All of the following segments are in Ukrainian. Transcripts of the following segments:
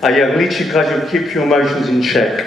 А я англійці кажу, keep your emotions in check.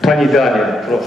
Пані Дар'я, прошу.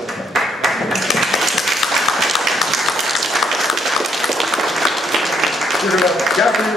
Дуже вам дякую.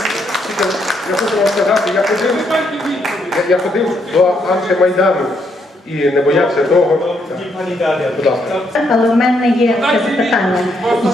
Тільки Я хочу вам сказати, я ходив, я, я ходив до антимайдану і не боявся того. Будь ласка. Але в мене є таке запитання.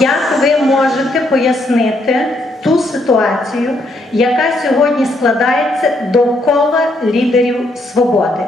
Як ви можете пояснити ту ситуацію, яка сьогодні складається довкола лідерів свободи?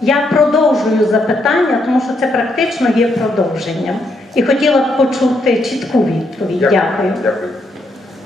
Я продовжую запитання, тому що це практично є продовженням. І хотіла б почути чітку відповідь. Дякую. Дякую.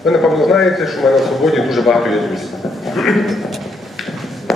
Ви, напевно, знаєте, що в мене на свободі дуже багато є друзів.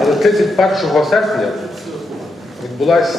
Але 31 серпня відбулася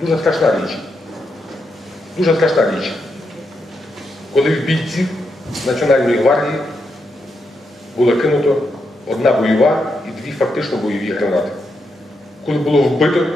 дуже страшна річ. Дуже страшна річ. Коли в бійців Національної гвардії було кинуто одна бойова і дві фактично бойові гранати. Коли було вбито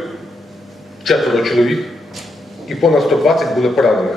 четверо чоловік і понад 120 були поранених.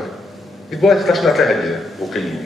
Відбулася страшна трагедія в Україні.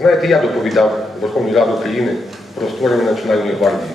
Знаєте, я доповідав Верховній Раді України про створення Національної гвардії.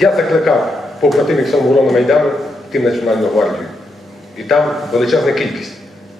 Я закликав побратимів самооборони Майдану йти в Національну гвардію. І там величезна кількість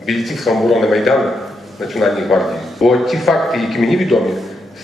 бійців самооборони Майдану Національній гвардії. Бо ті факти, які мені відомі,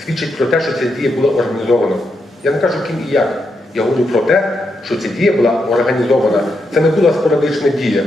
свідчать про те, що ця дія була організована. Я не кажу ким і як. Я говорю про те, що ця дія була організована. Це не була спорадична дія.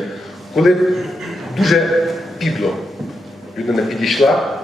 Коли дуже підло людина підійшла,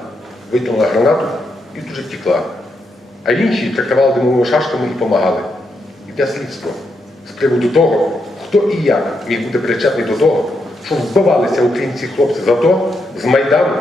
витягнула гранату і дуже втекла. А інші прикривали димовими шашками і допомагали. Іде слідство з приводу того, хто і як міг бути причетний до того, що вбивалися українці хлопці за то з Майдану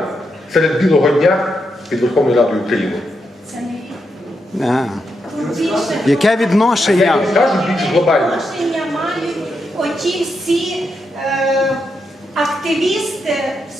серед білого дня під Верховною Радою України. Це не А. Яке відношення? їм скажу більш глобально. Відношення мають оті всі е, активісти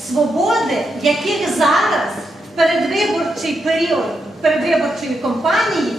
свободи, яких зараз передвиборчий період передвиборчої кампанії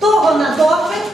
того на допит,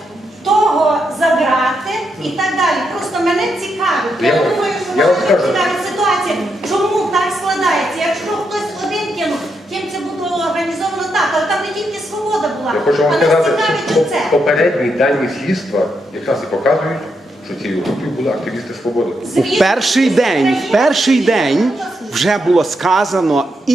того забрати і так далі. Просто мене цікавить. Я, Я вам- думаю, що я вам мене скажу. цікавить ситуація, чому так складається. Якщо хтось один кинув, тим це буде організовано так, але там не тільки свобода була. Я хочу вам сказати, що попередні дані слідства якраз і показують, що цією групою були активісти свободи. У перший день, в перший день вже було сказано і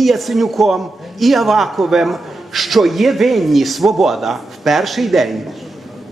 Яценюком, і Аваковим, що є винні свобода в перший день.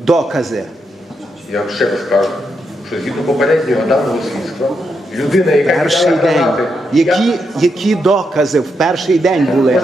Докази. Я ще раз кажу, що згідно попереднього даного слідства, людина, яка Перший день. гранати, Які, я- які докази в перший день Можна були?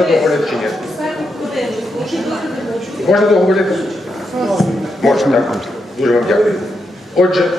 Можна договорити? Можна, так. Дуже вам дякую. Отже,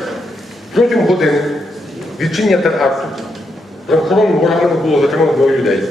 протягом години відчинення теракту правоохоронними органами було затримано двоє людей,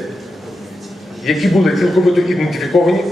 які були цілковито ідентифіковані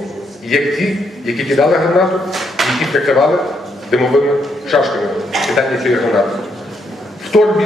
як ті, які кидали гранату, які прикривали димовими шашками кидання цієї гранати. В торбі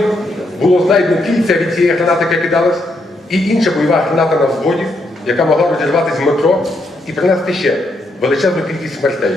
було знайдено кільця від цієї гранати, яка кидалась, і інша бойова граната на взводі, яка могла розірватися з метро і принести ще величезну кількість смертей.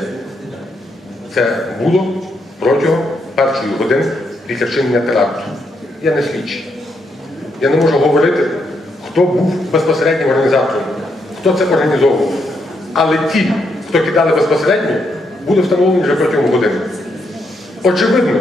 Це було протягом першої години після вчинення теракту. Я не слідчий. Я не можу говорити, хто був безпосереднім організатором, хто це організовував. Але ті, хто кидали безпосередньо, були встановлені вже протягом години. Очевидно,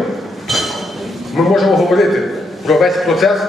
ми можемо говорити про весь процес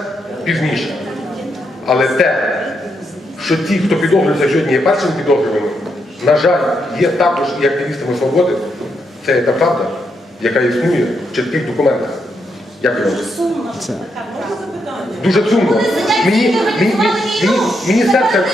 пізніше. Але те, що ті, хто підозрюється сьогодні є першим підозрюваним, на жаль, є також і активістами свободи, це є та правда, яка існує в чітких документах. Дякую. вам. Сумно. Це. Дуже сумно. Мені, мені, мені, мені серце,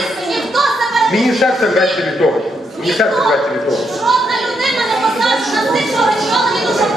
мені серце врече від того. Мені серце врече від того. жодна людина не посаджена з тих, що нічого не душав.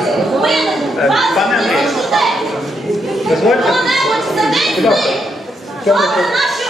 Ми вас Андрій, людей. Дозвольте. Хто-небудь Будь ласка. ви. Хто наші вбили?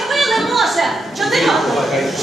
Чотирьох.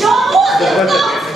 Чому ти?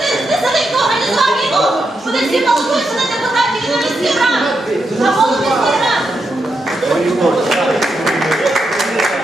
Ти, сидить, хто організував війну? Вони всі балотуються на депутатів і на міські ради. На голову міської ради.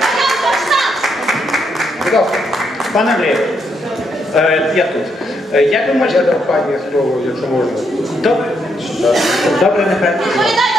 А як ж так? Пане Андрію, е, я тут. Е, Як ви я можете... дам пані слово, якщо можна. Добре, добре, нехай. Відповідайте.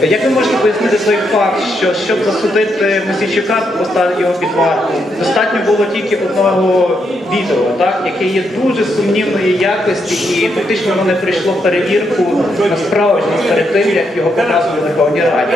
Як ви можете пояснити той факт, що щоб засудити Мосійчука, поставити його під варту, достатньо було тільки одного відео, так, яке є дуже сумнівної якості, і фактично воно не прийшло перевірку на справжність перед тим, як його показували в Верховній Раді.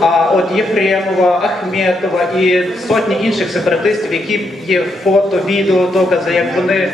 А от Єфремова, Ахметова і сотні інших сепаратистів, які є фото, відео, докази, як вони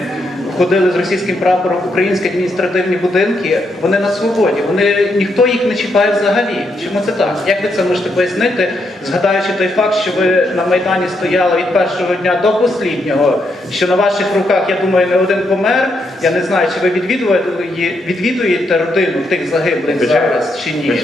ходили з російським прапором українські адміністративні будинки, вони на свободі. Вони ніхто їх не чіпає взагалі. Чому це так? Як ви це можете пояснити, згадаючи той факт, що ви на майдані стояли від першого дня до посліднього, що на ваших руках, я думаю, не один помер. Я не знаю, чи ви відвідуєте, відвідуєте родину тих загиблих зараз чи ні?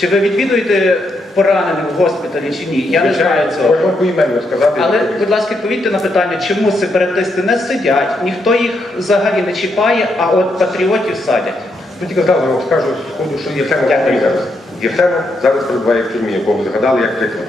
Чи ви відвідуєте поранених в госпіталі чи ні? Я не знаю цього. Можна поіменно сказати. Але, будь ласка, відповідьте на питання, чому сепаратисти не сидять, ніхто їх взагалі не чіпає, а от патріотів садять. Ну, тільки зразу вам скажу сходу, що Єфремов не зараз. Єфремов зараз перебуває в тюрмі, якого ви згадали як приклад.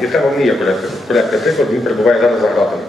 Єфремов не є порядка, приклад, він перебуває зараз за ґратами.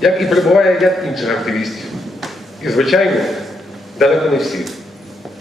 Як і перебуває ряд інших активістів. І, звичайно, далеко не всі.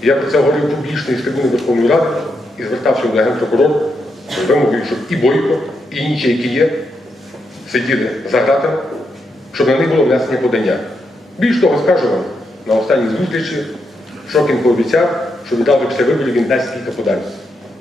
Я про це говорив публічно із трибуни Верховної Ради і звертався до генпрокурора з вимогою, щоб і Бойко, і інші, які є, сиділи за ґратами, щоб на них було внесення подання. Більш того, скажу вам, на останній зустрічі Шокін пообіцяв, що відразу після виборів він дасть кілька подань.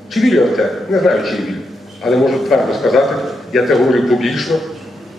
Чи вірю я в це? Не знаю, чи вірю. Але можу твердо сказати, я це говорю публічно,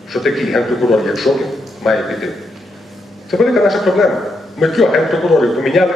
що такий генпрокурор, як Шокін, має піти. Це велика наша проблема. Ми трьох генпрокурорів поміняли.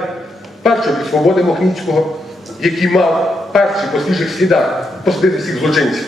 Першого від свободи Мохніцького, який мав перший по свіжих слідах посадити всіх злочинців.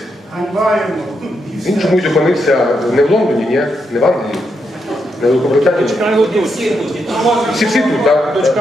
Він чомусь опинився не в Лондоні, ні, не в Англії, не в Великобританії. Всі всі тут, так? Так,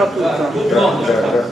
так, так.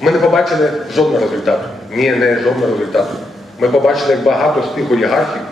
Ми не побачили жодного результату. Ні, не жодного результату. Ми побачили, як багато з тих олігархів,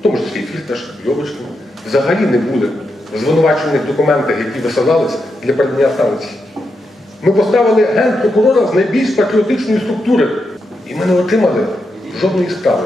в тому числі Фірташ, Йовочкин, взагалі не були в звинувачених документах, які висилались для передання санкцій. Ми поставили генпрокурора з найбільш патріотичної структури, і ми не отримали жодної справи,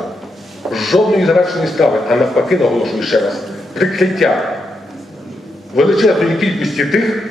жодної завершеної справи, а навпаки, наголошую ще раз, прикриття величезної кількості тих,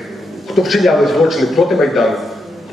хто вчиняли злочини проти Майдану,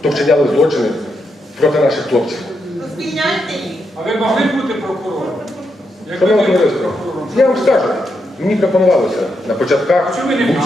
хто вчиняли злочини проти наших хлопців. Звільняйте їх. А ви могли бути прокурором? Якби Шановне ви були прокурором? я вам скажу, мені пропонувалося на початках А чому ви не.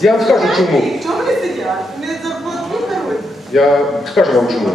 Я вам скажу чому. Чому вони сидять? Не зарплату беруть. Я скажу вам чому.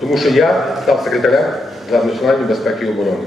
Тому що я став секретарем за національної безпеки і оборони.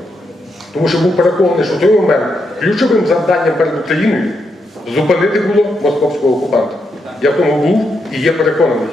Тому що був переконаний, що в той момент ключовим завданням перед Україною зупинити було московського окупанта. Я в тому був і є переконаний.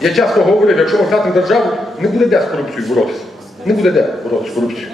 Я часто говорив, якщо ми втратимо державу, не буде де з корупцією боротися. Не буде де боротися з корупцією.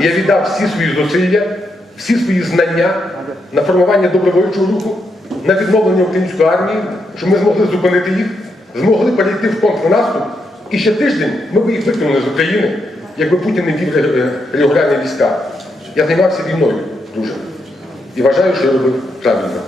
І я віддав всі свої зусилля, всі свої знання на формування добровольчого руху, на відновлення української армії, щоб ми змогли зупинити їх, змогли перейти в контрнаступ. І ще тиждень ми б їх викинули з України, якби Путін не вів регулярні війська. Я займався війною дуже. І вважаю, що я робив правильно.